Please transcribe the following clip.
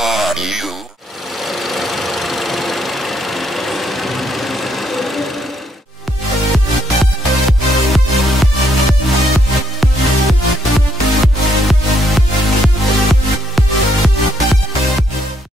Are you?